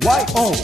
YONNIRI.com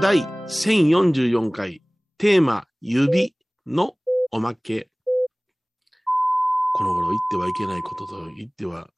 第1044回テーマ指のおまけ。この頃言ってはいけないことと言っては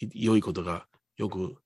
い良いことがよく、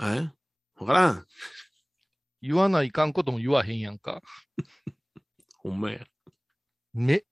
え？わからん。言わないかんことも言わへんやんか。ほんまや。ね。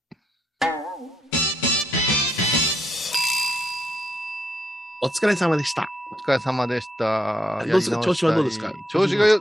お疲れ様でした。お疲れ様でした。どうですか調子はどうですか？調子がよ、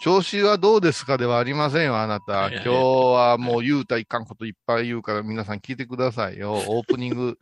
調子はどうですかではありませんよ、あなた。いやいや今日はもう言うたらいかんこといっぱい言うから皆さん聞いてくださいよ。オープニング、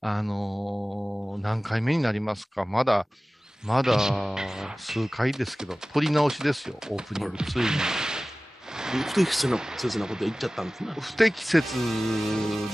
あのー何回目になりますか？まだ、まだ数回ですけど、取り直しですよ、オープニング、ついに。不適切な切なこと言っちゃったんですな。不適切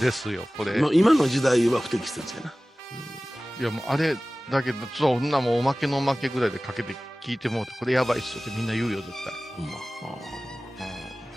ですよ、これ。まあ今の時代は不適切やな。いやもうあれだけど、そんなもうおまけのおまけぐらいでかけて聞いてもうて、これやばいっすよってみんな言うよ、絶ほん。う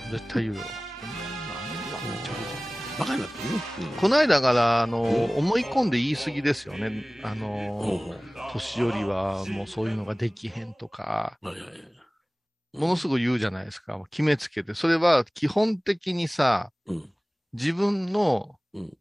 ん、絶対言うよ。あ。バカになってるね。この間から、あの、う思い込んで言い過ぎですよね。あうん。の、ほ年寄りはもうそういうのができへんとか、うはいはいはい。ものすごい言うじゃないですか。決めつけて。それは基本的にさ、うん。自分の、うん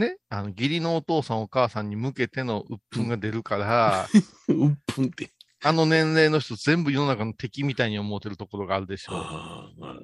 ね、あの、義理のお父さんお母さんに向けての鬱憤が出るから、うっぷん って。あの年齢の人全部世の中の敵みたいに思ってるところがあるでしょう。ああ。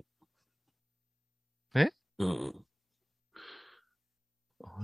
え？うん。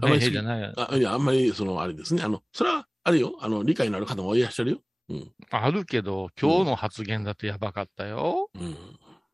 あんまりじゃないやあいや、あんまり、その、あれですね。あの、それは、あれよ。あの、理解のある方もいらっしゃるよ。うん。あるけど、今日の発言だとやばかったよ。うん。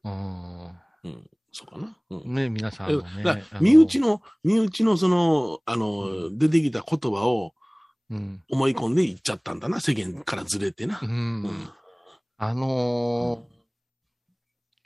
うん。うん。そうかな。うん。ね、皆さんもね。身内の、身内のその、あの、出てきた言葉をうん。思い込んで言っちゃったんだな。世間からずれてなう。。うんあのー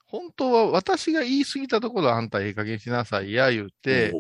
本当は私が言い過ぎたところあんたええ加減しなさいや言うて、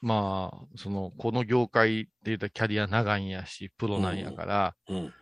まあ、その、この業界って言ったらキャリア長いんやし、プロなんやから、うん。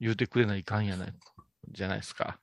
言うてくれないかんやない、じゃないですか。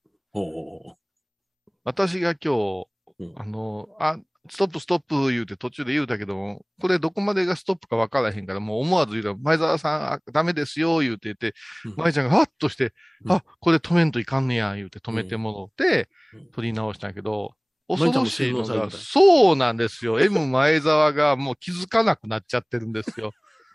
私が今日、うんあの、あ、ストップストップ言うて途中で言うたけども、これどこまでがストップか分からへんから、もう思わず言うたら、前澤さん、あダメですよ、言うて言って、うん舞ちゃんがハッとして、うんあ、これ止めんといかんねや、言うて止めてもろてうん、取り直したんやけど、恐ろしいのが、そうなんですよ。M 前澤がもう気づかなくなっちゃってるんですよ。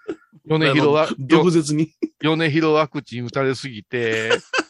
米広は、毒舌に。米広ワクチン打たれすぎて、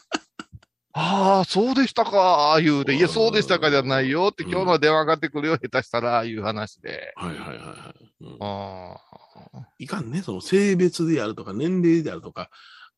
ああ、そうでしたか、言うて、いや、そうでしたかじゃないよって、うん今日の電話かかってくるよ、下手したら、いう話で。はいはいはいはい。うんああ。いかんね。その性別であるとか、年齢であるとか、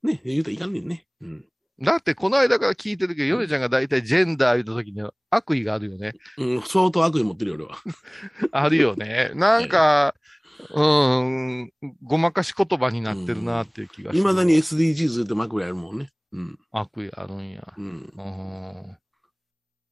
ね、言うたらいかんねんね。うん。だって、この間から聞いてるけど、ヨネちゃんが大体ジェンダー言った時には悪意があるよね。うん、相当悪意持ってるよ、俺は。あるよね。なんか、うん、ごまかし言葉になってるなっていう気が。いまだに SDGs ってマクラやるもんね。うん。悪意あるんや。うん。うん。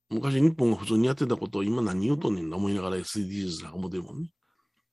昔日本が普通にやってたことを今何言うとんねんな思いながら SDGs なんか思ってるもんね。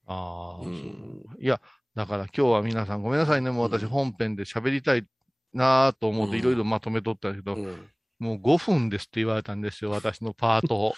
ああ、うん。いや、だから今日は皆さんごめんなさいね。もう私うん本編で喋りたいなと思っうんていろいろまとめとったけど、うん。もう5分ですって言われたんですよ。私のパートを。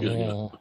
いやいやもう、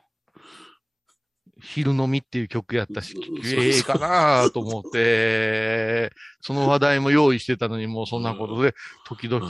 昼飲みっていう曲やったしええかなと思って、その話題も用意してたのにもうそんなことで、時々、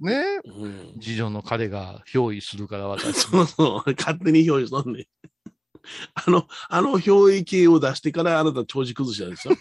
ね、うん。次女の彼が憑依するから私。そうそう、勝手に表示しとんねん。あの、あの表意系を出してからあなた調子崩したでしょ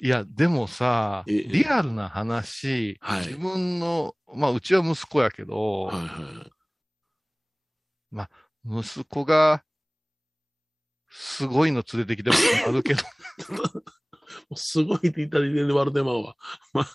いや、でもさ、ええリアルな話、はい自分の、まあ、うちは息子やけど、はいはい。息子が、すごいの連れてきてもあるけど、すごいって言ったら入れで割るてまうわ。まあ、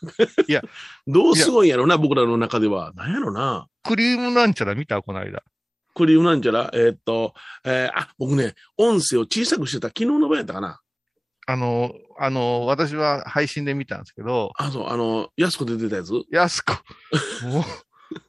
いや、どうすごいんやろな、僕らの中では。なんやろな。クリームなんちゃら見た？この間。クリームなんちゃら、えーっと、えーあ、僕ね、音声を小さくしてた昨日の場合やったかな。あの、あの、私は配信で見たんですけど、あ、そう、あの、安子出てたやつ？やすこ、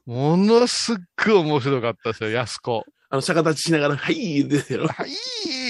も、ものすっごい面白かったですよ、やすこ。あの、逆立ちしながら、はい、言ってた。はい、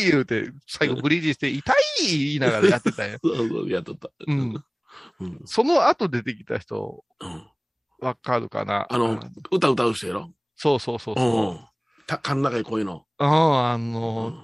言うて、最後ブリージして、痛い言いながらやってたよ。そうそう、やっとった。うん。うん。その後出てきた人、うん。わかるかな？あの、歌歌う人やろ？そうそうそうそう。うん。た、甲高い声の。うん、あうの、ん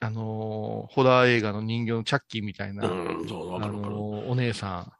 あのーホラー映画の人形のチャッキーみたいな、うん、そう、わあかるわかる。のーお姉さ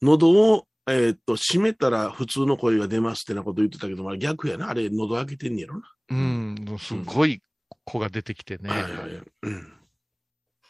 喉を、えーっと、閉めたら普通の声が出ますってなこと言ってたけど、まあ逆やな。あれ、喉開けてんねやろん、うん、すごい子が出てきてね、な。はいはいはい。うん。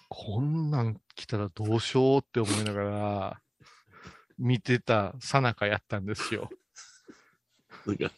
こんなん来たらどうしようって思いながら、見てたさなかやったんですよ。なんか、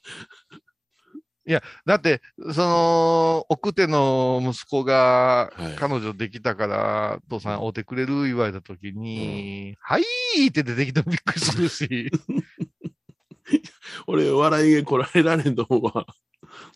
だって、その、奥手の息子がはい、彼女できたから、父さん会うてくれる言われたときに、はいって出てきてもびっくりするし、俺、笑いがこらえられんと思うわ。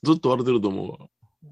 ずっと笑ってると思うわ。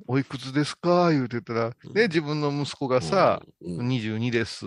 おいくつですか？言うてたら、ね、自分の息子がさ、うん、うん。22です、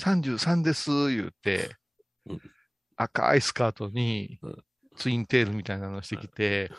33です、言うてうん、赤いスカートにうん。ツインテールみたいなのしてきて、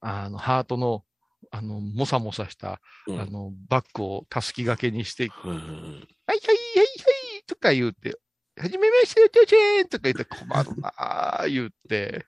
あの、ハートの、あの、もさもさした、うん。あの、バッグをたすき掛けにして、うんうんはいはいはいはいとか言うて、はじめまして、お父ちゃんとか言って困るなあ言うて、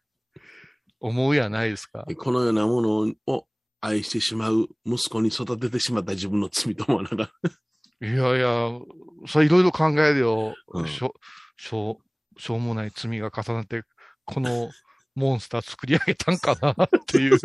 思うやないですか。このようなものを愛してしまう息子に育ててしまった自分の罪と思わながら。いやいや、それいろいろ考えるよ。うん。しょ、しょう、しょうもない罪が重なって、このモンスター作り上げたんかなっていう、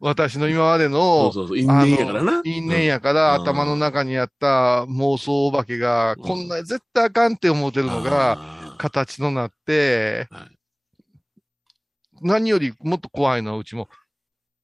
私の今までそのう、そうそう、因縁やからな。因縁やから、うん。頭の中にあった妄想お化けが、うんこんな絶対あかんって思ってるのが、が、形となって、はい何よりもっと怖いのはうちも、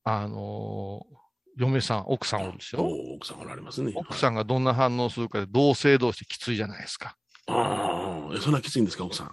あのー嫁さん、奥さんおるでしょ？お奥さんおられますね。奥さんがどんな反応するかで同性同士きついじゃないですか。ああ、えそんなきついんですか、奥さん？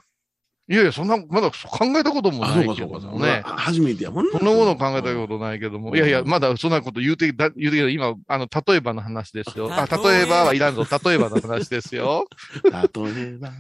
いやいや、そんな、まだ考えたこともあ、ないけどもね。か初めてやもんね。そんなもの考えたことないけども。うんいやいや、まだそんなこと言うて、だ言うてけど、今、あの、例えばの話ですよ。あ、例えばはいらんぞ。例えばの話ですよ。例えば。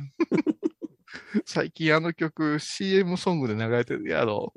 最近あの曲、CM ソングで流れてるやろ。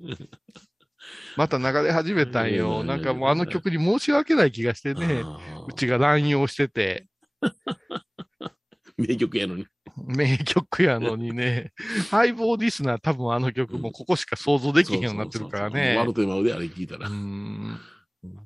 また流れ始めたんよ。なんかもうあの曲に申し訳ない気がしてね。あうちが乱用してて、ー 名曲やのに。名曲やのにね、ハイボーリスナー多分あの曲もここしか想像できへんようになってるからね。ワルテマウであれ聞いたらう。ん。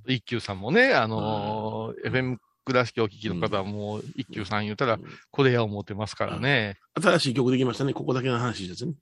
一休さんもね、あのー FM 倉敷お聞きの方はもう一休さん言うたら、これや思ってますからね。新しい曲できましたね。ここだけの話ですね。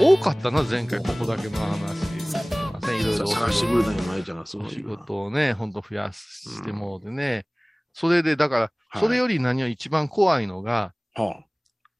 多かったな、前回ここだけの話。すいろいろ。探してくれたんや、まゆちゃんがすごお仕いな。事をね、ほんと増やしてもうてね。それで、だから、はいそれより何より一番怖いのが、は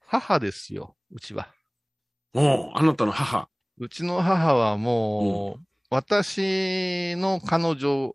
母ですよ、うちは。あ。おうあなたの母。うちの母はもう、私の彼女、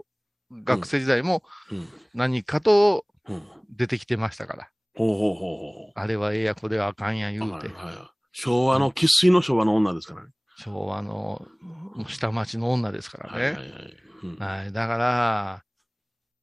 学生時代もうん。何かとうん。出てきてましたから。ほうほうほうほあれはええや、これはあかんやう。言うて。はいはい昭和の、生粋の昭和の女ですからね。昭和の下町の女ですからね。はいはいはい。うんはい。だから、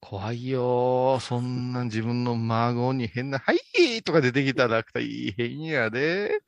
怖いよ。そんな自分の孫に変な、はいとか出てきたら大変やで。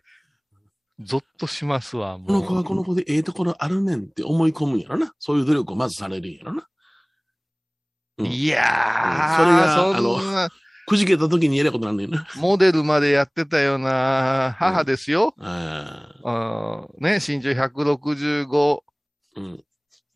ゾッとしますわ、もう。この子はこの子でええところあるねんって思い込むんやろな。そういう努力をまずされるんやろな。うんいやー、それがあのな、くじけた時にやれことなんだよな。モデルまでやってたような母ですよ。ああ。あーね、身長165、うん。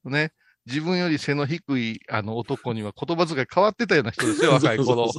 ね、自分より背の低いあの男には言葉遣い変わってたような人ですよ、若い頃。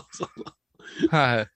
はい。はい。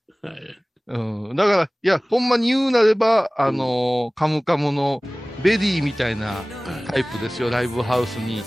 うん。だから、いや、ほんまに言うなれば、あのーカムカムのベディみたいなはい。タイプですよ。ライブハウスに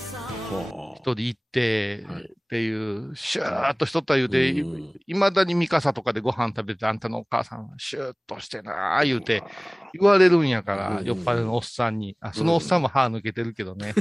人行って、はいっていう、シューッとしとった言うて、うんいまだにミカサとかでご飯食べて、あんたのお母さんはシューッとしてなー言うて、言われるんやから、うん酔っ払いのおっさんに。あ、そのおっさんも歯抜けてるけどね。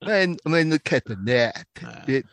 ね、抜けてね、ってはいで、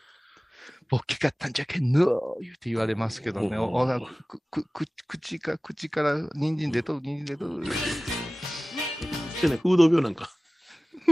大きかったんじゃけんの言うて言われますけどね。うんおおなくくく口か、口から人参出とる、人参出とる。してね、風土病なんか。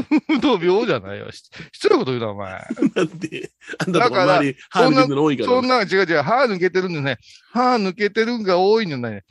不動病じゃないよ。し失礼なこと言うな、お前。なんで、あんたとこだから周り、歯抜けてるの多いから。そんな、違う違う、歯抜けてるんでね。歯抜けてるんが多いのね。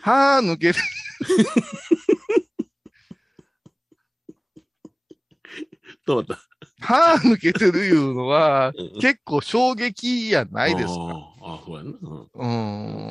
歯抜けて、どうだ？っ歯抜けてるいうのは、結構衝撃やないですか。ああ、そうやな。うんうん。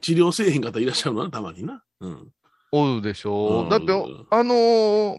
治療せえへん方いらっしゃるな、たまにな。うん。おるでしょうんう。だって、あのー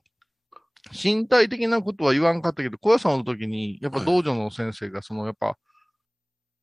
身体的なことは言わんかったけど、小屋さんの時に、やっぱはい。道場の先生が、その、やっぱ、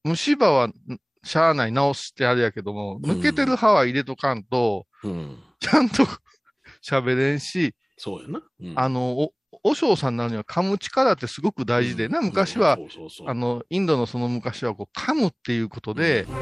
虫歯は、んしゃあない、直してあれやけども、うん。抜けてる歯は入れとかんと、うん。ちゃんと 喋れんし、そうやな。うん。あの、お、お尚さんになるには噛む力ってすごく大事でな、昔は、あの、インドのその昔はこう噛むっていうことで、あ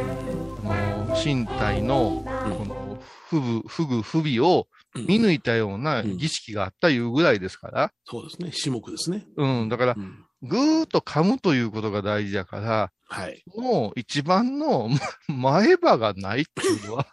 の身体の、この、不具、不具、不備をうん見抜いたような儀式があったいうぐらいですから、そうですね。種目ですね。うん、だからう、んぐーっと噛むということが大事だから、はい。もう一番のま前歯がないっていうのは、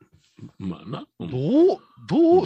まあな。うんどう、どう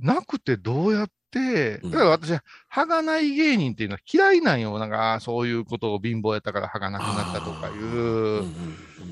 なくてどうやって、うんだから私は歯がない芸人っていうのは嫌いなんよ。なんか、そういうことを貧乏やったから歯がなくなったとかいう、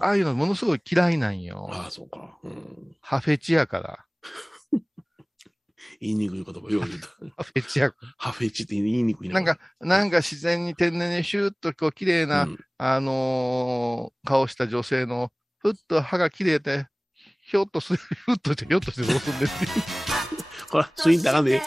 ああいうのものすごい嫌いなんよ。ああ、そうか。うん歯フェチやから。言いにくい言葉よう言うた。歯フェチやかハフェチって言いにくいら。なんか、なんか自然に天然にシューッとこう綺麗な、うんあのー顔した女性の、ふっと歯が綺麗で、ひょっとする、ふっとして、ひょっとしてどうすんねんっていう。ほら、スインターがね。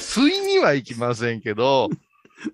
吸いには行きませんけど、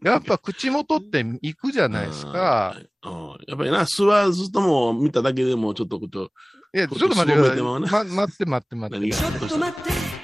やっぱ口元って行くじゃないですか。うん。うんやっぱりな、吸わずとも見ただけでもちょっとこと、いや、ちょっと待ってください。待って待って待って。ちょっと待って。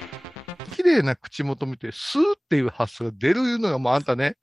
綺麗な口元見て、スーっていう発想が出るのがもうあんたね、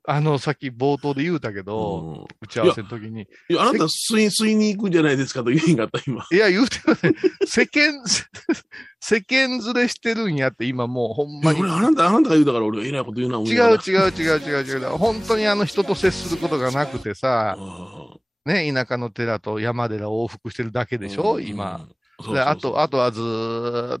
あの、さっき冒頭で言うたけど、うん打ち合わせの時に。いや、あなた吸い、吸いに行くんじゃないですかと言いんかった、今。いや、言うてもね、世間、世間ずれしてるんやって、今もうほんまに。俺、あなた、あなたが言うだから俺、えらいこと言うな、違う違う違う違う違う。本当にあの人と接することがなくてさ、うんね、田舎の寺と山寺を往復してるだけでしょ、うん今。。そうそうそうで、あと、あとはずーっ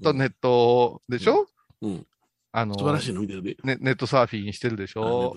とネットでしょ、うん。あの素晴らしいの見てるで。ね、ネットサーフィンしてるでしょ？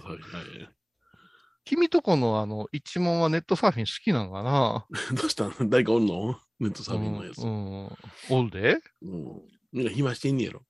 君とこのあの、一問はネットサーフィン好きなのかな？どうしたん誰かおんの？ネットサーフィンのやつ。うん。うんおるでうん。みんな暇してんねやろ。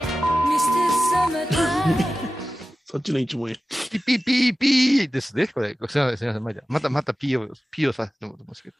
Mr. Summertime そっちの一問や。ピピピーピーですね。これ、すみません、すみません。まだまた、またピーを、ピーをさせてもらってますけど。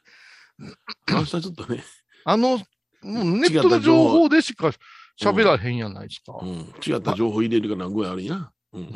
あの人はちょっとね、あの、もうネットの情報でしか喋らへんやないですか。うん。違った情報入れるから具合悪いな。う。うんう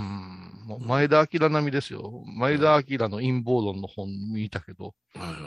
前田明並みですよ。前田明の陰謀論の本見たけど、はいはいはい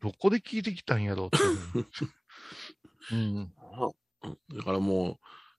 どこで聞いてきたんやろうって。うん。うん。だからもう、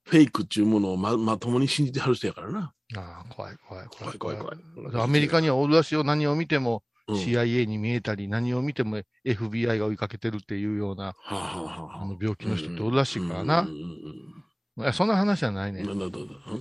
フェイクっていうものをままともに信じてはる人やからな。ああ、怖い怖い怖い怖い怖い怖いアメリカにはおるらしいよ。何を見てもうん CIA に見えたり、何を見ても FBI が追いかけてるっていうような、はあ、はあはああの病気の人っておるらしいからなうん。うんうんいやそんな話じゃないね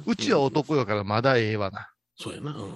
うちは男やからまだええわな。そうやな。うん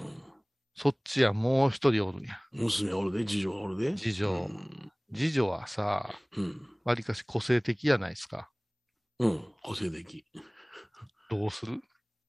そっちはもう一人おるんや。娘おるで、次女おるで。次女うん次女はさ、うん。わりかし個性的やないですか。うん。個性的。どうする？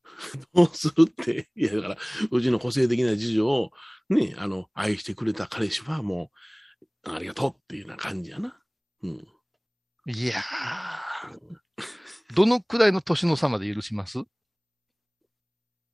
どうするって？いや、だから、うちの個性的な次女を、ね、あの、愛してくれた彼氏はもう、ありがとうっていうような感じやな。うん。いやー。どのくらいの年の差まで許します？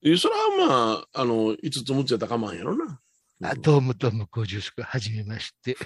え、それはまあ、あの、5つ6つやったら構わんやろな。あどうもどうも、ご住職、はじめまして。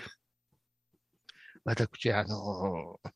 私、あのー、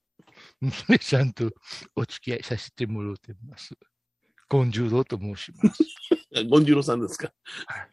娘さんとお付き合いさせてもらってます。権十郎と申します。ゴンジュロさんですか？はい。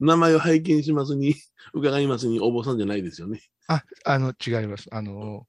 名前を拝見しますに、伺いますに、お坊さんじゃないですよね。あ、あの、違います。あの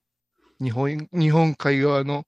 ー、日本、日本海側の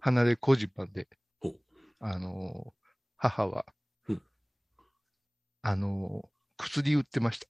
離れ小島でほう、あのー、母はうん、あのー、薬売ってました。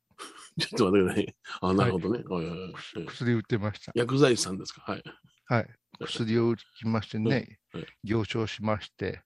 ちょっと待ってください。あ、なるほどね。はい薬売ってました。薬剤師さんですか？はい。はい。薬を打ちましてね行商しまして。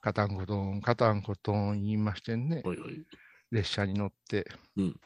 カタンコトン、カタンコトン言いましてね、はいはい。列車に乗って、うん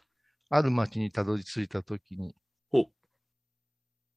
ある町にたどり着いたときに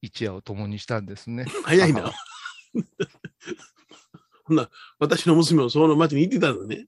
一夜を共にしたんですね。早いな。ほんな、私の娘もその町に行ってたんだね。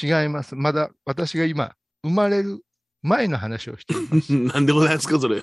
違います。まだ私が今、生まれる前の話をしています。なんでございますか、それ。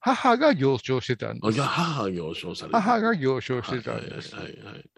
母が行商してたんあ、です母が行商されて母が行商してたんです。はいはいはいはい。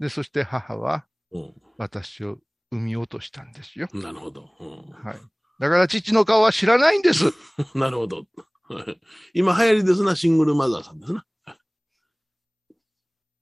で、そして母はう私を産み落としたんですよ。ん、なるほど。うんはい。だから父の顔は知らないんです。なるほど。はい今流行りですな、シングルマザーさんですな。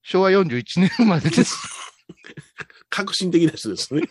昭和41年生まれです。革新的な人ですね。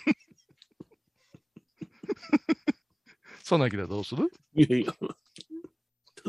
そんなきらどうするいやいや。た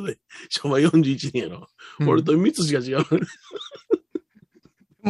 だ昭和41年やろ。うん俺と三つしか違う。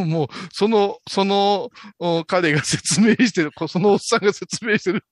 もう、その、その、お彼が説明してる、こそのおっさんが説明してる、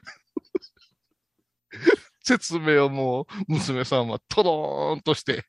説明をもう、娘さんはトローンとして、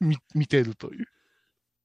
み、見てるという。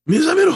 目覚めろ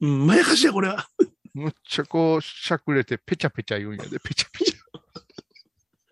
まやかしや、これは。むっちゃこう、しゃくれて、ペチャペチャ言うんやで、ペチャペチャ。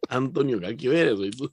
アントニオ楽器をやれ、そいつ。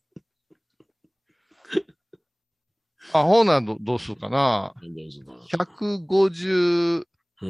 あ、ほな、どどうするかな。どうすんの154う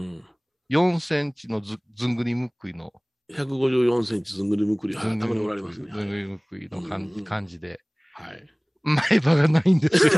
ん。センチのずずんぐりむっくいの、154センチずんぐりむくり、はい、たまにおられますね。ずんぐりむっくいの感うんうん感じで、はい。前歯がないんですよ。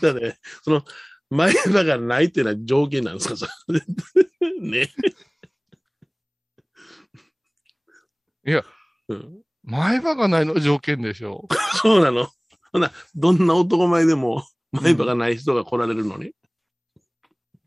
だね、その、前歯がないっていうのは条件なんですか、それ。ね。いや、うん、前歯がないのが条件でしょ。そうなの。ほな、どんな男前でも前歯がない人が来られるのに？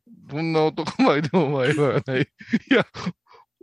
どんな男前でも前歯がない。いや、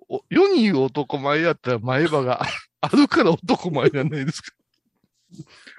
お世に言う男前やったら前歯があるから男前じゃないですか。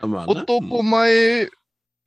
あまあな、男前、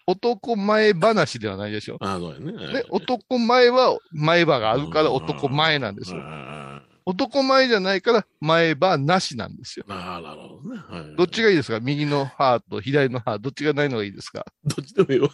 男前話ではないでしょ。ああ、そうやね。で、男前は前歯があるから男前なんですよ。あ男前じゃないから前歯なしなんですよ。あ、なるほどね。はい、どっちがいいですか？右の歯と左の歯、どっちがないのがいいですか？どっちでもいいわ。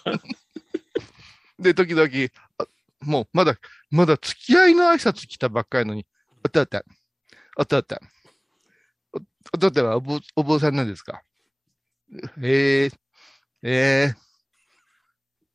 で、時々、あもうまだ、まだ付き合いの挨拶来たばっかりのに、おたおた、おたおた、おおたおたはお坊さんなんですか？ええええ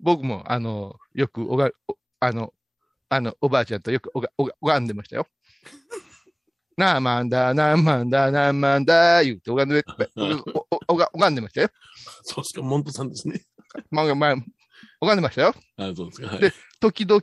僕も、あの、よくおが、おあの、あの、おばあちゃんとよくおが、おが、拝んでましたよ。何万だ、何万だ、何万だ、言うて拝んで、おおおおが拝んでましたよ。そうですか、モントさんですね。まあ、まあ、拝んでましたよ。あそうですか。はいで時々、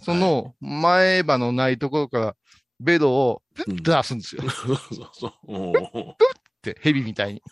その前歯のないところからベロをプッと出すんですよ。っそうそうそう。おーて、蛇みたいに。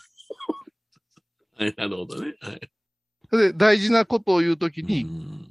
はい、なるほどね。はい。それで大事なことを言うときうに、ん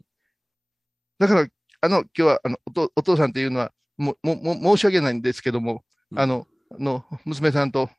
だから、あの、今日は、あの、お父お父さんっていうのは、も、も、も、申し訳ないんですけども、うんあの、あの、娘さんと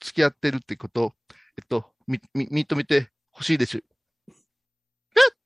付き合ってるってことを、えっと、み、み、認めてほしいです。えっっ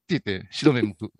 て言って、白目向く。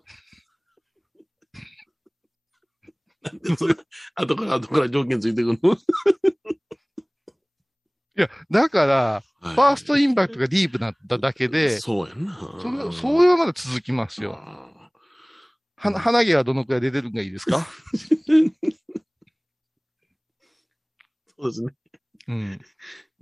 でそれ後から後から条件ついてくるの、いや、だから、はいファーストインパクトがディープなっただけで、そうやんな。それ、それはまだ続きますよ。あは鼻毛はどのくらい出てるんがいいですか？ー そうですね。うん。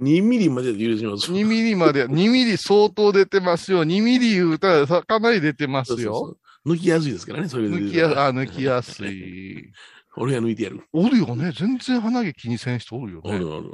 2ミリまでで許します。2ミリまで、2ミリ相当出てますよ。2ミリ言うたらさかなり出てますよ。そうそうそう抜きやすいですからね、それで。抜きや、あ、抜きやす。い。俺が抜いてやる。おるよね。全然鼻毛気にせん人おるよね。おるおる。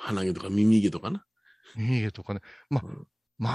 鼻毛とか耳毛とかな。耳毛とかね。まうん、ま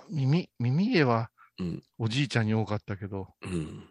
あ、耳、耳毛はうん、おじいちゃんに多かったけど、うん。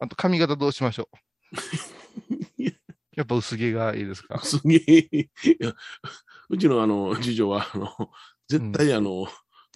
あと髪型どうしましょう。やっぱ薄毛がいいですか？すげえ。いやうちのあの、次女は、あの、絶対あの、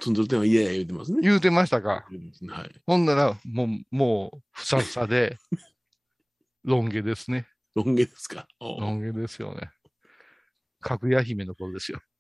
ツンドル店は嫌や言うてますね。言うてましたか？はい。ほんなら、もう、もう、ふさふさで、ロン毛ですね。ロン毛ですか？おロン毛ですよね。かぐや姫の頃ですよ。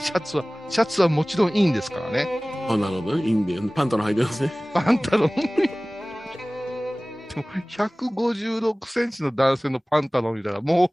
シャツは、シャツはもちろんいいんですからね。あ、なるほどね。いいんで、パンタの履いてますね。パンタロン。でも、156センチの男性のパンタロン見たら、も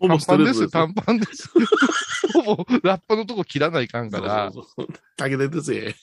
う、短パンですよ、短パンですよ。ほぼ、ラッパのとこ切らないかんから、そうそうそうかけててせ。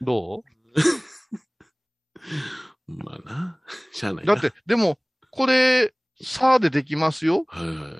ど まあな。しゃあない。だって、でも、これ、さあでできますよ。はいはい。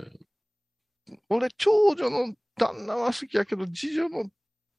俺、長女の旦那は好きやけど、次女の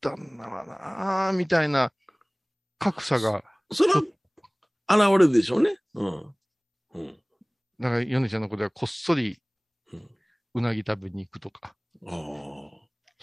旦那はなあみたいな格差が、それは、現れるでしょうね。うん。うん。だから、ヨネちゃんの子ではこっそりうん、うなぎ食べに行くとか、ああ。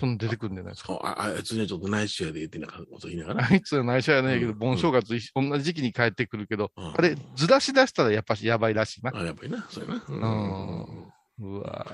そんな出てくるんじゃないですか。そうああいつね、ちょっと内緒やでってなんかこと言いながら。あいつは内緒やないけど、うん盆正月同じ時期に帰ってくるけど、うんあれ、ずらし出したらやっぱしやばいらしいな。あ、やっぱりな。そうやな。うんうわ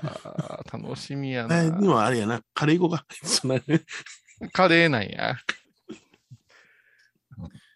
ー楽しみやな。えでもあれやな、カレー粉が、カレーなんや。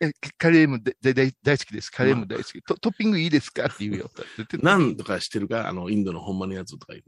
えカレーもででで大好きです。カレーも大好き。トトッピングいいですか？って言うよ。なんとかしてるか、あの、インドのほんまのやつとか言う。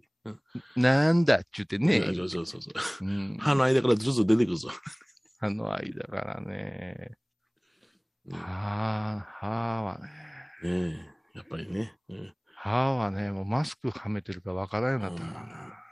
なんだって言ってね。そうそうそうそう。うん、歯の間からずっと出てくるぞ。歯の間からね。うん歯、歯はね。ねえやっぱりね。うん歯はね、もうマスクはめてるかわからんようになったからな。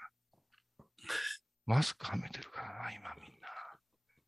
マスクはめてるからな、今みんな。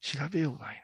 調べようがないね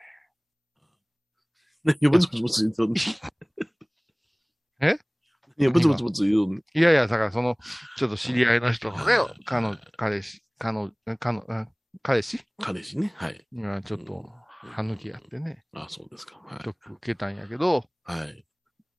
え？いや、ブツブツブツ言ういやいや、だからその、ちょっと知り合いの人のね、かの、彼氏、かの、かの、あ彼氏？彼氏ね。はい。がちょっと、歯抜きやってね、あそうですか。はショック受けたんやけど、い。はい。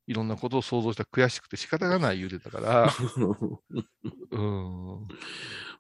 いろんなことを想像したら悔しくて仕方がない言うてたから、うん。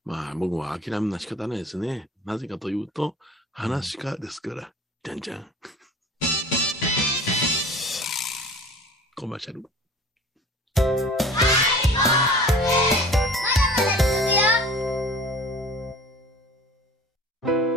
まあ、僕は諦めな仕方ないですね。なぜかというと、話し家ですから。じゃんじゃん。コマーシャル。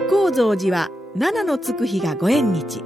高蔵寺は七のつく日がご縁日。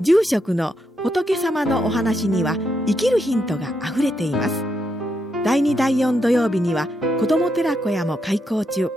住職の仏様のお話には生きるヒントがあふれています。第2第4土曜日には子ども寺小屋も開校中。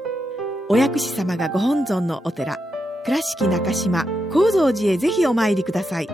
お薬師様がご本尊のお寺倉敷中島・高蔵寺へぜひお参りください。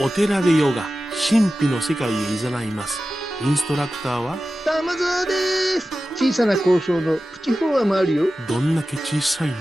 お寺でヨガ、神秘の世界へ誘います。インストラクターは、玉沢です。小さな交渉のプチフォアもあるよ。どんだけ小さいね。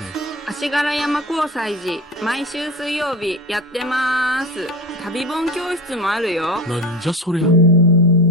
足柄山交際時毎週水曜日やってます旅本教室もあるよなんじゃそりゃ。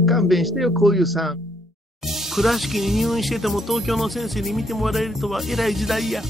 勘弁してよ、こういうさん。倉敷に入院してても東京の先生に見てもらえるとは偉い時代や。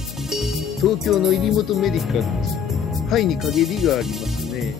東京の入本メディカルです。肺に陰りがありますね。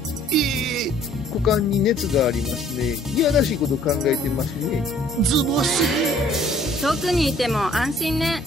ええ股間に熱がありますね。いやらしいこと考えてますね。ズボス。遠くにいても安心ね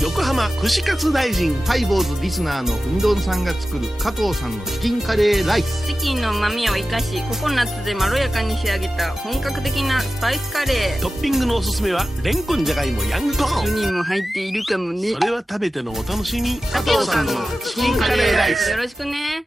横浜串カツ大臣。ハイボーズリスナーのうみどんさんが作る加藤さんのチキンカレーライスチキンの旨味を生かしココナッツでまろやかに仕上げた本格的なスパイスカレトッピングのおすすめは、レンコンじゃがいもヤングコーーン。にも入っているかもねそれは食べてのお楽しみ。加藤さんのチキンカレーライスよろしくね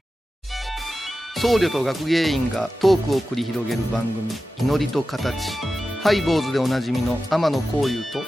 僧侶と学芸員がトークを繰り広げる番組「祈りと形」ハイボーズでおなじみの天野幸雄と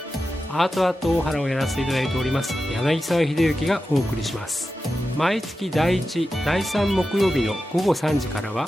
アートアート大原をやらせていただいております柳沢秀幸がお送りします毎月第1第3木曜日の午後3時からは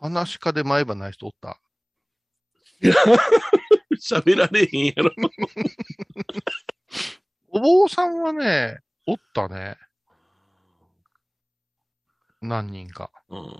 話し家で前歯ない人おった？喋られへんやろ。お坊さんはね、おったね。何人か。うん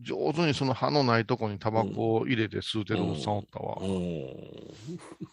上手にその歯のないとこにタバコを入れて吸うてるおっさんおったわ。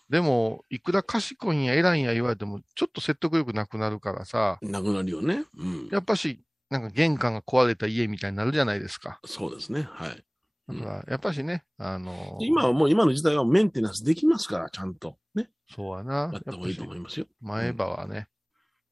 でも、いくら賢いんや偉いんや言われても、ちょっと説得力なくなるからさ、なくなるよね。うん。やっぱし、なんか玄関が壊れた家みたいになるじゃないですか。そうですね。はい。だから、やっぱしね、あのー今はもう今の時代はメンテナンスできますから、ちゃんと。ね。そうやな。やった方がいいと思いますよ。前歯はね、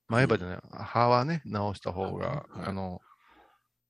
前歯じゃない、歯はね、直した方が、はいあの、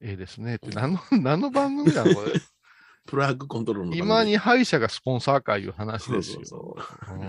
ええですねって、何の、何の番組なのこれ。プラグコントロールの番組今に歯医者がスポンサーかいう話ですよ。そうそううん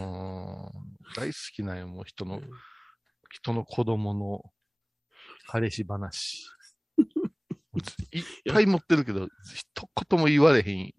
大好きなんよ、もう人の、人の子供の彼氏話。いっぱい持ってるけど、一言も言われへん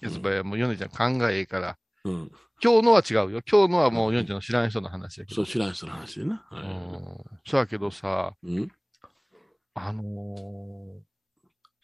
やつばや、もうヨネちゃん考えええから。うん。今日のは違うよ。今日のはもうヨネちゃんの知らん人の話やけど。そう、知らん人の話でな。うはん。そうやけどさ、い。うん。あのー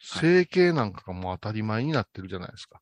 整形なんかがもう当たり前になってるじゃないですか。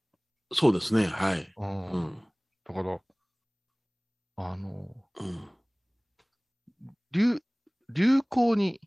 そうですね。はい。うん。うん。だから、あのうん。流、流行に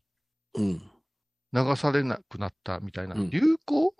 うん。流されなくなったみたいな。うん流行？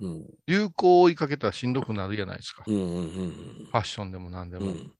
うん。流行を追いかけたらしんどくなるじゃないですか。うん。うん。うん。ファッションでも何でも。うん。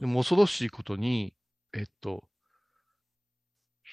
でも恐ろしいことに、えっと、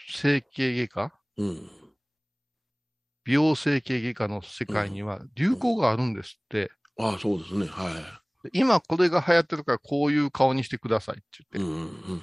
整形外科？うん。美容整形外科の世界には流行があるんですって。ああ、そうですね。はい。で今これが流行ってるからこういう顔にしてくださいって言って。うん。うん。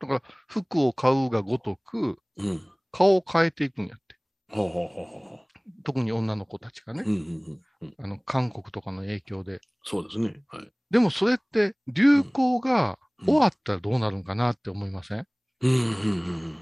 だから服を買うがごとくうん。顔を変えていくんやって。ほうほうほうほ特に女の子たちがねうん、うんうんうん。あの、韓国とかの影響で。そうですね。はい。でもそれって、流行がうん終わったらどうなるんかなって思いません、うんうんうんう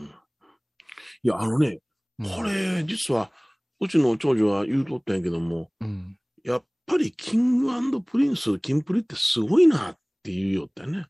ん。いや、あのね、うんこれ、実は、うちの長女は言うとったんやけども、うん。やっぱりキングプリンス、キンプリってすごいなって言うよったよね。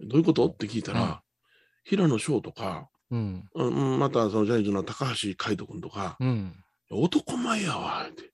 どういうこと？って聞いたら、うん平野紫耀とか、うん。うんまたそのジャニーズの高橋海人君とか、うん。男前やわ、って。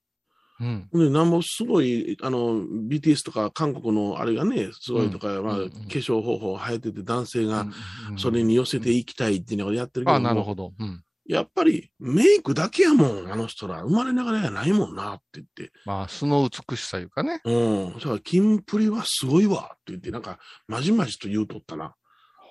うん。で、なんもすごい、あの、BTS とか韓国のあれがね、すごいとか、まあ、うんうんうん化粧方法流行ってて男性がうんそれに寄せていきたいっていうのをやってるけどなるほど。うん。やっぱりメイクだけやもん、あの人ら。生まれながらやないもんなって言って。まあ、素の美しさいうかね。うん。だから、キンプリはすごいわって言って、なんか、まじまじと言うとったな。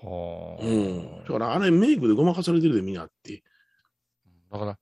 はあうん。だから、あれメイクでごまかされてるでみんなって。だから、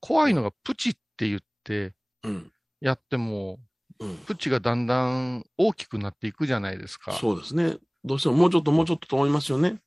怖いのがプチって言って、うん。やっても、うん。プチがだんだん大きくなっていくじゃないですか。そうですね。どうしてももうちょっともうちょっとと思いますよね。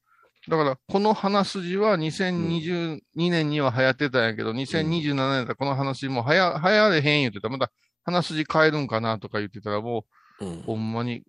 だから、この鼻筋は2022年には流行ってたんやけど、2027年だったらこの鼻筋もはや流行れへん言ってたら、また鼻筋変えるんかなとか言ってたら、もうんう、。ほんまに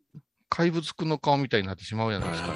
怪物くんの顔みたいになってしまうじゃないですか。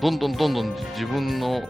どんどんどんどん自分の、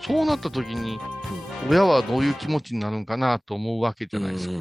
そうなった時に、親はどういう気持ちになるんかなと思うわけじゃないですか。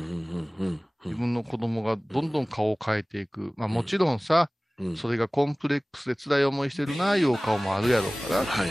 自分の子供がどんどん顔を変えていく。まあもちろんさ、うん。それがコンプレックスで辛い思いしてるな、いうお顔もあるやろうから。はいはい。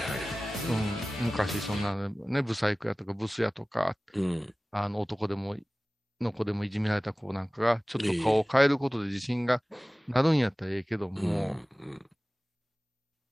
うん、昔そんなね、ブサイクやとかブスやとか、うん。あの男でも、の子でもいじめられた子なんかが、ちょっと顔を変えることで自信がなるんやったらええけども、うん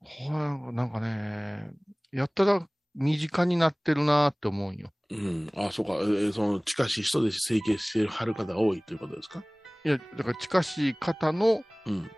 これなんかね、やったら身近になってるなって思うんよ。うん。あ、そうか。えーその、近しい人で整形してはる方が多いということですか？いや、だから近しい方のうん。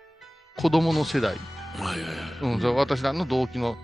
子供の世代、はいはいはい。うん、私らの同期の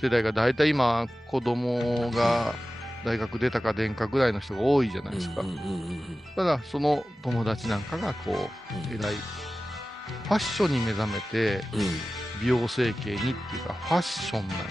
世代が大体今、子供が大学出たか出んかぐらいの人が多いじゃないですか。ただ、その友達なんかが、こう、うんえらい、ファッションに目覚めて、うん。美容整形にっていうか、ファッションなんや、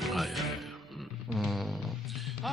みはいはいはい。たいな。うん。うん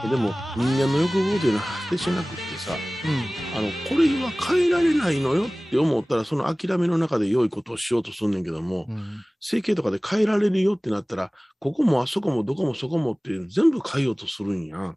でも、人間の欲望というのは果てしなくってさ、うん。あの、これは変えられないのよって思ったら、その諦めの中で良いことをしようとすんねんけども、うん。整形とかで変えられるよってなったら、ここもあそこもどこもそこもって全部変えようとするんやん。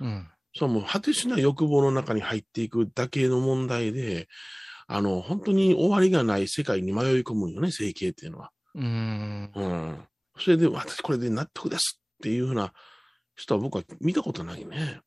うん。そうもう果てしない欲望の中に入っていくだけの問題で、あの、本当に終わりがない世界に迷い込むんよね、整形っていうのは。うん。うん。それで、私これで納得ですっていうふうな人は僕は見たことないね。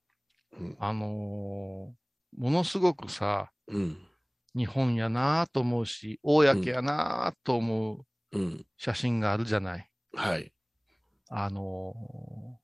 うん。あのーものすごくさ、うん。日本やなぁと思うし、公やなぁと思ううん。写真があるじゃない。はい。あのー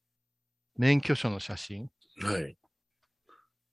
免許証の写真。はい。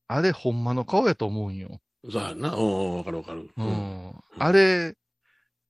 あれ、ほんまの顔やと思うんよ。そうやな。うん、わかるわかる。う。ん。あれ、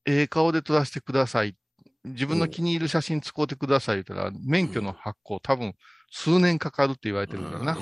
ええ顔で撮らせてください。自分の気に入る写真使うてください言ったら、免許の発行多分数年かかるって言われてるからな。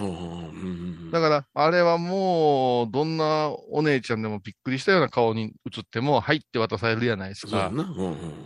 だから、あれはもう、どんなお姉ちゃんでもびっくりしたような顔に映っても、はいって渡されるじゃないですか。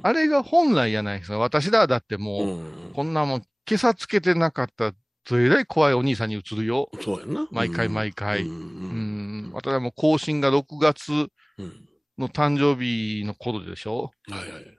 あれが本来やないですか。私らだってもう、うんこんなもん、今朝つけてなかったら、どえらい怖いお兄さんに映るよ。そうやな。毎回毎回うん。私はもう更新が6月うんの誕生日の頃でしょ？はいはい。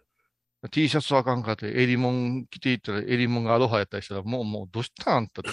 T シャツあかんかって、エリモン着ていったら、エリモンがアロハやったりしたら、もう、もう、どうしたん？あんたって。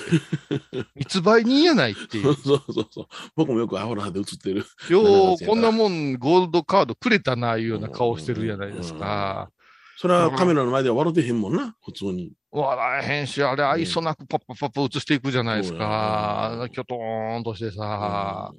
密売人やないっていう。そうそうそう。僕もよくアホラで映ってる。よう、こんなもん、ゴールドカードくれたな、いうような顔してるじゃないですか。それはカメラの前では笑ってへんもんな、普通に。笑えへんし、あれ、愛想なくパッパッパッパ映していくじゃないですかや。キョトーンとしてさ。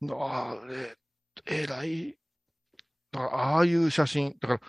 うんあれ、えらい。だからああいう写真、だから、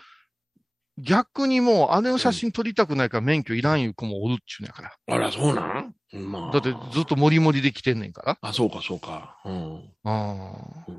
逆にもう、あれの写真撮りたくないから免許いらんいう子もおるっちゅうねやから。あら、そうなん？まあ。だってずっとモリモリで来てんねんから。あ、そうか、そうか。うん。あうん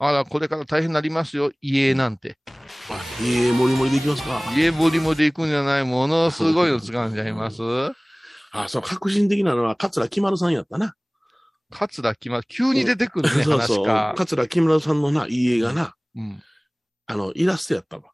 あら、これから大変になりますよ、家なんて。あ、いいもりもりでいきますか。家モリモリで行くんじゃない、ものすごいの使うんじゃいますあ、そう、革新的なのは、桂木丸さんやったな。桂木丸、急に出てくるね、そうそう。話が。桂木丸さんのな、いい映画な、うん。あの、イラストやったわ。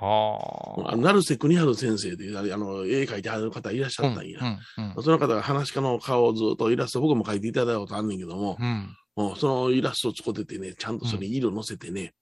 はあの成瀬国春先生で、あの、絵描いてはる方いらっしあ。ゃったんや。うんうんその方が話し家の顔をずっとイラスト僕も描いていただいたことあんねんけども、うん。そのイラストを使っててね、ちゃんとそれに色乗せてね、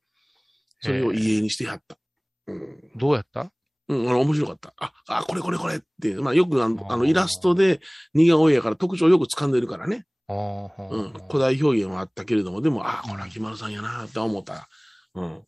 それを家にしてはった。うん。どうやった？うん、あの面白かった。あ、あ、これこれこれって、まあよくあのあのイラストで似顔絵やから特徴をよく掴んでるからね。ああ、うん。古代表現はあったけれども、でも、あ、これは木丸さんやなって思った。うん。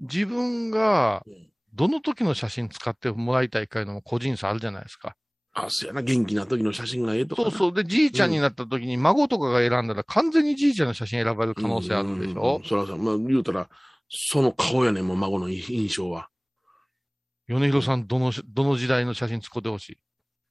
自分がうん、どの時の写真使ってもらいたいかいうのも個人差あるじゃないですか。あ、そうやな。元気な時の写真がええとかな。そうそう。で、じいちゃんになった時に孫とかが選んだら完全にじいちゃんの写真選ばれる可能性あるでしょうんそらさ、まあ言うたら、その顔やねん、もう孫の印象は。米広さん、どの、どの時代の写真使ってほし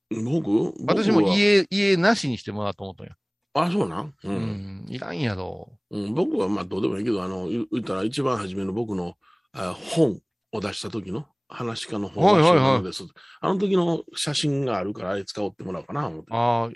い？僕？私も家、家なしにしてもらおうと思ったんや。あ、そうなん？う。うんん、いらんやろ。うん、僕はまあどうでもいいけど、あの、言言ったら一番初めの僕のあ本を出した時の話し家の本はいはいはいそうなんです。あの時の写真があるからあれ使おうってもらおうかな思って。ああ、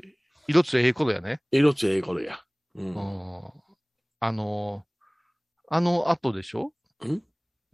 色つええことやね。色つええこれや。う。うんん。あの、あの後でしょ？ん？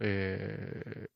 え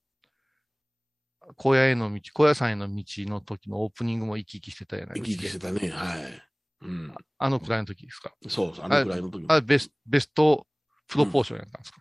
ー、小屋への道、小屋さんへの道の時のオープニングも生き生きしてたやない生き生きしてたね。はい。うん。あのくらいの時ですか？そうそう、あのくらいの時も。あベスベストプロポーションやったんですか？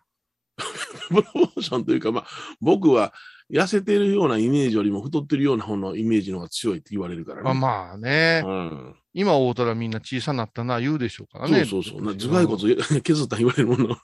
プロモーションというか、まあ、僕は痩せてるようなイメージよりも太ってるような方のイメージの方が強いって言われるからね。あまあね、うん。今会うたらみんな小さなったな言うでしょうからね。そうそうそう。な頭蓋骨 削った言われるもの。は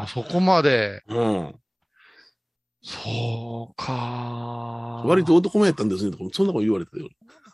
あ、あ、そこまで。うん。そうか。割と男前やったんですねとか、そんなこと言われたよ。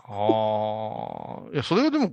ああ。いや、それがでも、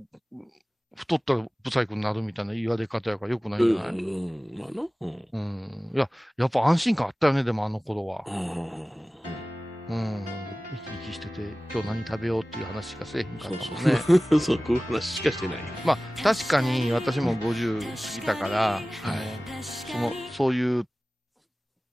太ったらブサイクになるみたいな言われ方やからよくないんうん、じゃない、うん、まあな。うん。うん、いや、やっぱ安心感あったよね、でもあの頃は。うん。うん。生き生きしてて、今日何食べようっていう話しかせえへんかったもんね。そう。そう、こういう話しかしてない。まあ、確かに私も50過ぎたから、あのその、そういう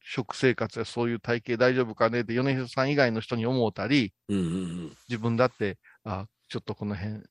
食生活やそういう体型大丈夫かねって、米広さん以外の人に思ったり、うんうん自分だって、あ、ちょっとこの辺、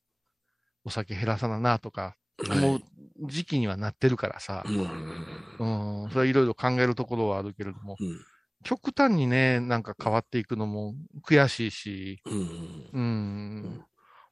お酒減らさななとか、うん。思う時期にはなってるからさう、ん。うん、それはいろいろ考えるところはあるけれども、うん。極端にね、なんか変わっていくのも悔しいし、うん。うん、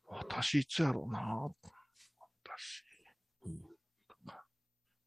私いつやろうな、私うん。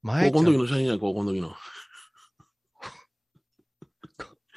前高校の時の写真や、高校の時の。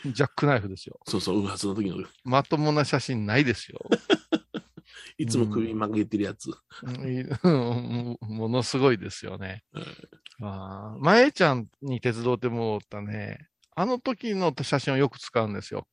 ジャックナイフですよ。そうそう、右発の時の。まともな写真ないですよ。いつも首曲げてるやつ。うん。ものすごいですよね。あー前ちゃんに手伝ってもらったね、あの時の写真をよく使うんですよ。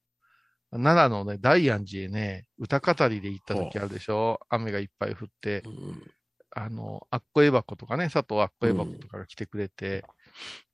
奈良のね、大安寺へね、歌語りで行った時あるでしょ。雨がいっぱい降って、うん。あの、あっこえばことかね、佐藤あっこえばことかが来てくれて、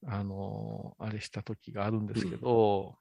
あの、あれした時があるんですけど、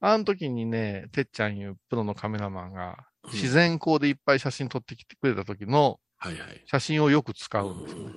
あの時にね、てっちゃんいうプロのカメラマンが、自然光でいっぱい写真撮ってきてくれた時のはいはい。写真をよく使うんですよね。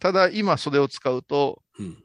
ただ、今それを使うと、うん。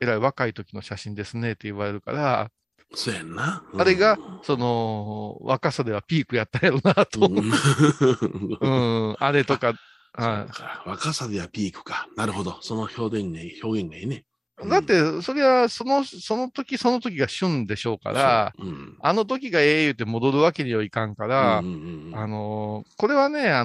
えらい若い時の写真ですねって言われるから、そうやんな。あれが、その、若さではピークやったやろなと。うん、うん、あれとか、はだから若さではピークか。なるほど。その表現がいい、表現がいいね。い。だって、それは、その、その時その時が旬でしょうから、そう、うん。あの時がええ言うて戻るわけにはいかんから、うんうんうんあのーこれはね、あ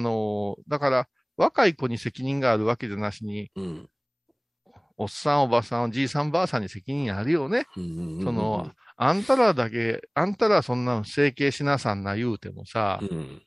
のーだから、若い子に責任があるわけじゃなしに、うん。おっさん、おばさん、おじいさん、ばあさんに責任あるよね。うんうんうんその、あんたらだけ、あんたらそんなの整形しなさんな言うてもさ、うん。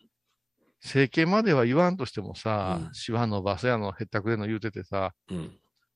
整形までは言わんとしてもさ、うん。シワのバスやのへったくれの言うててさ、うん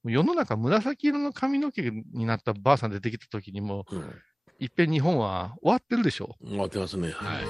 世の中紫色の髪の毛になったばあさん出てきた時にもう、うん。いっぺん日本は終わってるでしょ。終わってますね。はい。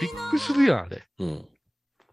びっくりするやん、あれ。うん。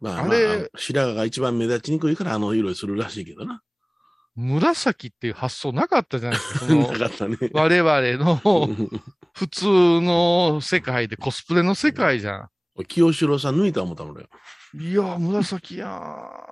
まあ、あれまあ、白髪が一番目立ちにくいからあの色にするらしいけどな。紫っていう発想なかったじゃないですか。なかったね。我々のうん普通の世界でコスプレの世界じゃん。清志郎さん抜いた思ったもん俺。いや、紫やん。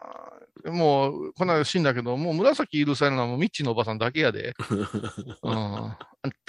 もう、この間死んだけど、もう紫許されるのはもうミッチーのおばさんだけやで。うん、あん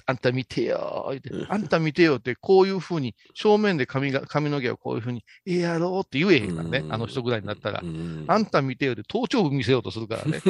あんた見てよ。言ってうん。あんた見てよって、こういうふうに、正面で髪が髪の毛をこういうふうに、ええやろうって言えへんからね、うん。あの人ぐらいになったら。う。ん。あんた見てよって頭頂部見せようとするからね。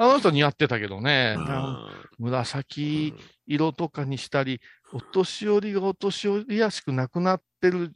あの人似合ってたけどね。あ紫色とかにしたり、お年寄りがお年寄りやしくなくなってる、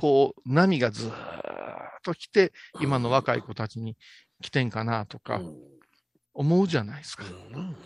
こう、波がずーっと来て、今の若い子たちに来てんかなとか思うじゃないですか。うん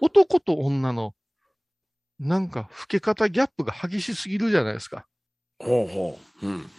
男と女の、なんか、老け方ギャップが激しすぎるじゃないですか。ほうほう。うん。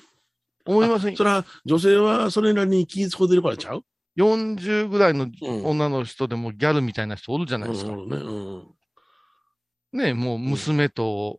思いません？それは、女性はそれなりに気遣ってるからちゃう ?40 ぐらいのうん女の人でもギャルみたいな人おるじゃないですか。ね、もう娘と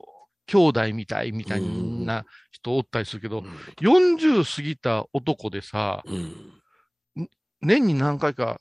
兄弟みたいみたいな人おったりするけど、40過ぎた男でさ、うん。年に何回か、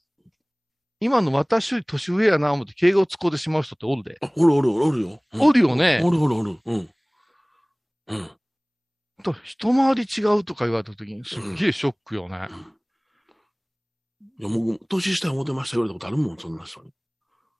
今の私より年上やな思って敬語を突っ込んでしまう人っておるで。あ、おるおるおるよ。うんおるよねおるおるおる。うん。うん。と一回り違うとか言われた時にすっげえショックよね。いや、僕、年下思ってました言われたことあるもん、そんな人に。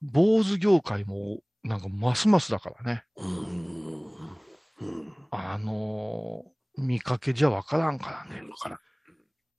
坊主業界もなんかますますだからね。うん。うん。あのー見かけじゃわからんからね。わからん。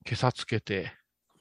今朝つけて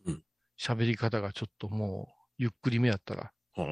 うん、喋り方がちょっともう、ゆっくりめやったら、うん。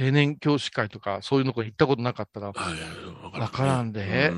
青年教師会とかそういうのこ行ったことなかったら、はいはい、わわからんでう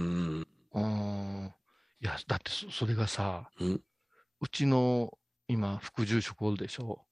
ん。いや、だってそそれがさ、うんうちの今、副住職おるでしょ。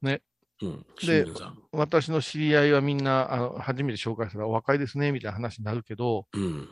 ね。うん。で私の知り合いはみんな、あの、初めて紹介したらお若いですね、みたいな話になるけど、うん。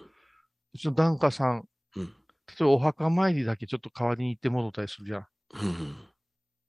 うちの檀家さん、うん例えばお墓参りだけちょっと代わりに行ってもろたりするじゃん。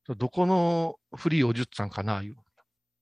うん。どこの古いおじゅっさんかな、いう。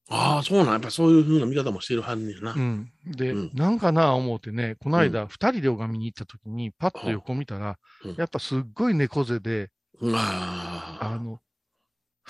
ああ、そうなん。やっぱそういうふうな見方もしてるはんねんな。うん。で、うんなんかな、思うてね、この間、二人で拝みに行った時に、パッと横見たら、うんやっぱすっごい猫背で。あの、老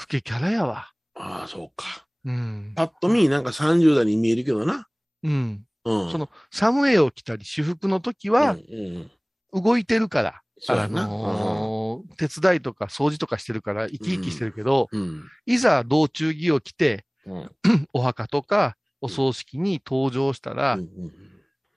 けキャラやわ。ああ、そうか。うん。パッと見、なんか30代に見えるけどな。うん。うん。その、サムエを着たり、私服の時うん、はうん。動いてるから、あそうやな。のー手伝いとか掃除とかしてるから生き生きしてるけど、うん。いざ道中儀を着て、うん。お墓とかお葬式に登場したら、うん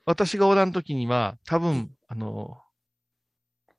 私がおらん時には、多分、あの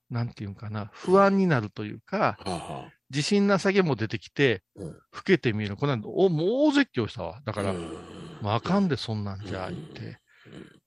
ーなんていうんかな、不安になるというか、はあは自信なさげも出てきて、うん老けて見える。この間、お、もう大絶叫したわ。だあ。から、うんまあ、あかんで、そんなんじゃ、うん言って。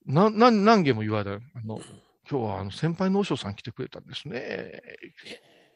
な、な、何件も言われた。あの、今日はあの先輩の和尚さん来てくれたんですね。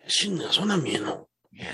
新年そんなん見えんの？見えんね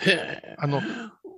へえ。あの、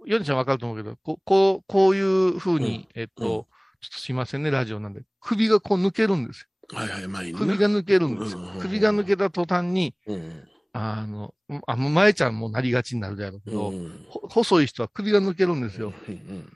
ヨネちゃんわかると思うけど、ここう、こういう風に、えっと、うんちょっとすいませんね、ラジオなんで、首がこう抜けるんですはいはい、前によ。な。首が抜けるんですようんうんうん。首が抜けた途端に、うん。あの、あ、もう前ちゃんもなりがちになるだろうけど、うんほ細い人は首が抜けるんですよ。うん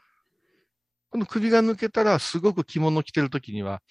この首が抜けたら、すごく着物着てるときには、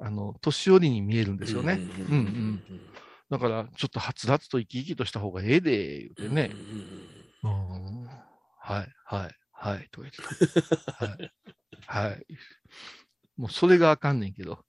あの、年寄りに見えるんですよね。うんうんだから、ちょっとはつらつと生き生きとした方がええで、言うてね。うんはい、はい、はい、とか言ってた。はい、はい。もうそれがあかんねんけど。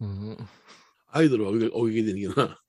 うん、アイドルは追い追いかけてんけどな。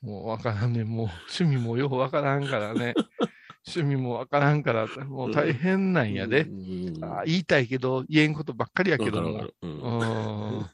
もうわからんねん。もう趣味もようわからんからね。趣味もわからんから、もう大変なんやで。うんあ言いたいけど、言えんことばっかりやけどもうんうん。な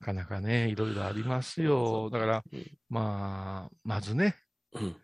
かなかね、いろいろありますよ。だからうん、まあ、まずね、うん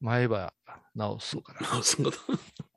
前歯直すから。あそういうこと。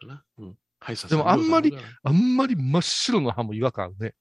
なうんはい、さでもあんまりあんまり真っ白の歯も違和感あるね。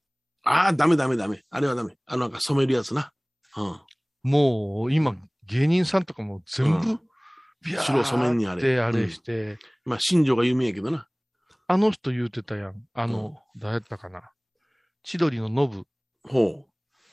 ああ、ダメダメダメ。あれはダメ。あの、なんか染めるやつな。うん。もう今、芸人さんとかも全部白染めんにあれってあれうんして、まあ、新庄が有名やけどな。あの人言うてたやん。あの、誰やったかな。千鳥のノブ、ほう。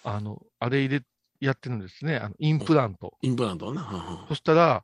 あの、あれ入れ、やってるんですね。あの、インプラント。インプラントはな。そしたら、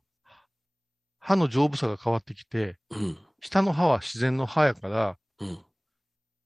歯の丈夫さが変わってきて、うんうん。下の歯は自然の歯やから、うん。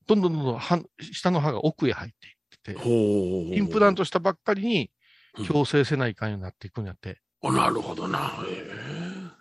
どんどんどんどん歯下の歯が奥へ入っていってて。インプラントしたばっかりにうん矯正せないかんようになっていくんやって。あなるほどな。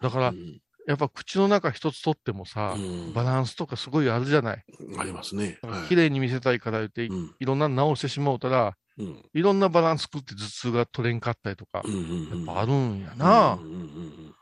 だからうんやっぱ口の中一つ取ってもさ、うんバランスとかすごいあるじゃない。ありますね。はい綺麗に見せたいから言って、うんいろんなの直してしまうたら、うんいろんなバランス作って頭痛が取れんかったりとかう、んうんうんやっぱあるんやなうん。うんうんうん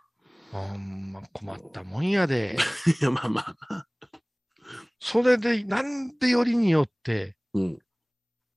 ほんま困ったもんやで。いや、まあまあ。それで、なんでよりによって、うん。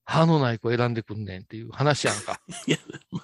歯のない子選んでくんねんっていう話やんか。待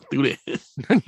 ってくれ。何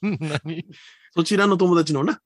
何何？そちらの友達のな。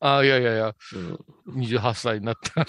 あいやいやいや、うん、28歳になった。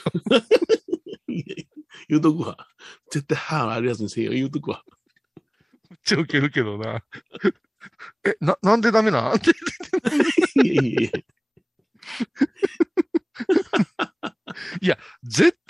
言うとくわ。絶対歯あるやつにせよ、言うとくわ。めっちゃウケるけどな。え、な、なんでダメなん？いやいやいやいや、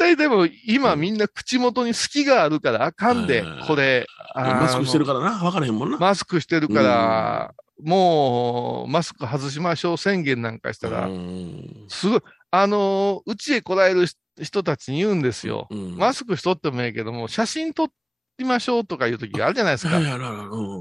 絶対でも今みんな口元に隙があるからあかんでうん、これ。マスクしてるかからな。わからへんもんな。マスクしてるから、もう、マスク外しましょう宣言なんかしたら、うん。すごい、あのーうちへ来られる人たちに言うんですよ。うん。マスクしとってもええけども、写真撮りましょうとかいう時があるじゃないですか。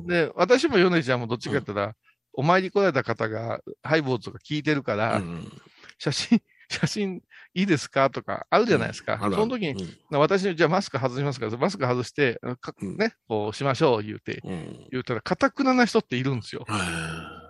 で、私も米ちゃんもどっちかって言ったら、お参り来られた方がハイボーズとか聞いてるから、うん。写真、写真いいですか？とかあるじゃないですか。あるある。その時に、私に、じゃあマスク外しますから、マスク外して、ね、こうしましょう言うて、うん。うん言うたら、かたくなな人っているんですよ。は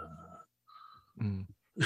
うん、で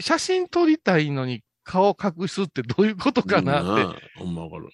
写真撮りたいのに顔隠すってどういうこといかな？って。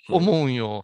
思うんよ。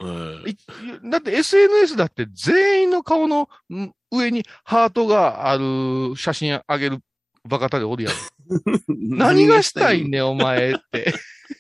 だって SNS だって全員の顔のん上にハートがある写真あげるバカタレおるや ん。何がしたいねん、お前って。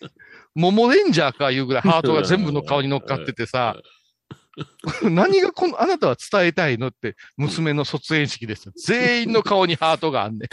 モモレンジャーかいうぐらいハートが全部の顔に乗っかっててさ、何がこの、あなたは伝えたいのって、娘の卒園式ですよ。全員の顔にハートがあんね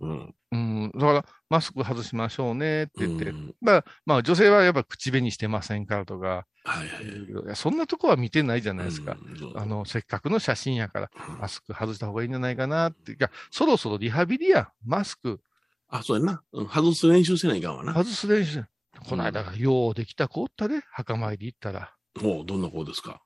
うん。ん。うん。だから、マスク外しましょうねって言って。うんだから、まあ女性はやっぱ口紅してませんからとか、はいはいはい。そんなとこは見てないじゃないですか。うんあの、せっかくの写真やから、マスク外した方がいいんじゃないかなって。いや、そろそろリハビリやん。マスクあ、そうやな。うん外す練習せないかんわな。外す練習。この間が、ようできた子おったで、墓参り行ったら、ほう、どんな子ですか？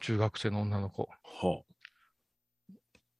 中学生の女の子、ほ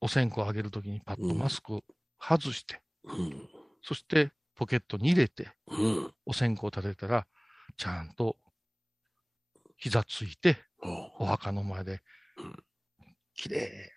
お線香あげるときにパッとうんマスク外して、う。うん。そしてポケットに入れて、うん。お線香立てたら、ちゃんと膝ついて。お墓の前でうん、綺麗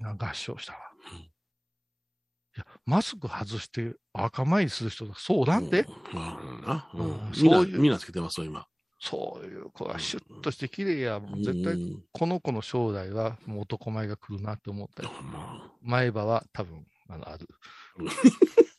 な合唱したわ。うんいや、マスク外して赤参りする人がそうなんで、うんなるほどな。うんうんみんな、そういうみんなつけてますよ、今。そういう子がシュッとして綺麗や、もう絶対うんこの子の将来はもう男前が来るなって思ったり、前歯は多分あのある。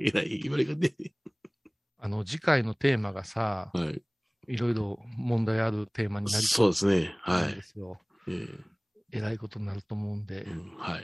えらい言われが出て。あの次回のテーマがさ、はい。いろいろ問題あるテーマになりそうですね。はいなんで。すよ。えーえらいことになると思うんで、うんはい。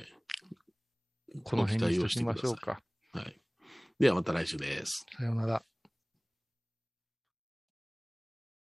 この辺にしときましょうか。はい。ではまた来週です。さようなら。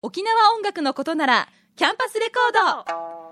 沖縄音楽のことならキャンパスレコード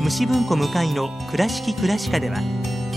虫文庫向かいの「倉敷倉歯科」では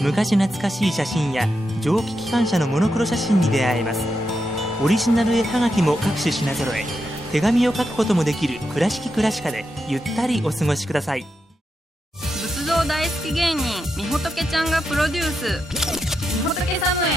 昔懐かしい写真や蒸気機関車のモノクロ写真に出会えます。オリジナル絵はがきも各種品揃え手紙を書くこともできる「倉敷倉歯科」でゆったりお過ごしください。仏像大好き芸人みほとけちゃんがプロデュース。みほとけサムへ。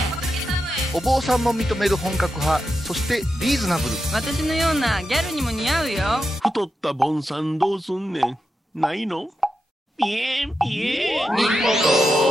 お坊さんも認める本格派、そしてリーズナブル。私のようなギャルにも似合うよ。太ったボンさんどうすんねん。ないの？ピエンピエン。みほ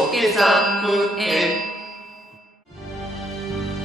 とけサムへ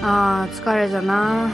あー疲れじゃな。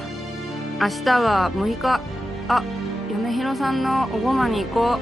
明日は6日。あ嫁ひろさんのおごまに行こ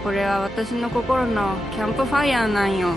う。これは私の心のキャンプファイヤーなんよ。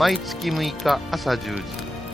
毎月6日朝10時、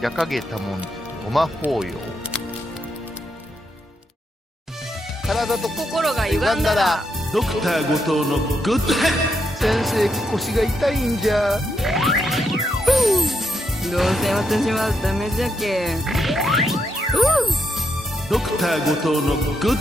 夜影多文字、ごま法要。体と心が歪んだら。ドクター後藤のグッドヘッ先生腰が痛いんじゃ。どうせ私はダメじゃけドクター後藤のグッドヘッ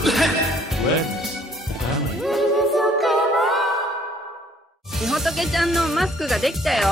みほとけちゃんのマスクができたよ。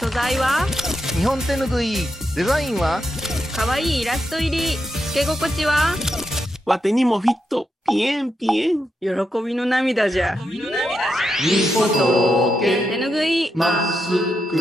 素材は？日本手ぬぐい、デザインは？かわいいイラスト入り。つけ心地は？わてにもフィット。ピエンピエン。喜びの涙じゃ。日みほとけ手ぬぐい。マスク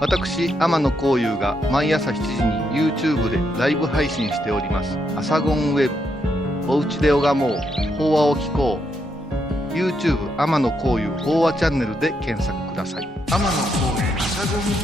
私天野幸雄が毎朝7時に YouTube でライブ配信しております「アサゴンウェブ」「おうちで拝もう。法話を聞こう」YouTube 天野幸雄法話チャンネルで検索ください。天野幸雄。アサゴンウェ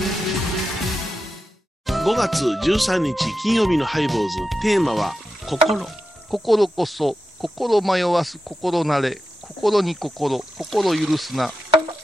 ブ5月13日金曜日のハイボーズ。テーマは心心こそ、心迷わす心なれ、心に心、心許すな。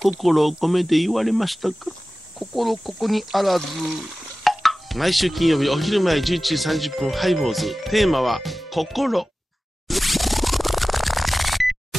心を込めて言われましたか？心ここにあらず。毎週金曜日お昼前11時30分、ハイボーズ。テーマは、心。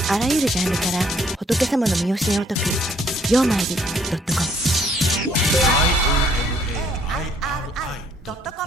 あらゆるジャンルから仏様の身教えを解く「曜マイルドットコ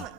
ム」「IOMAIRI.com」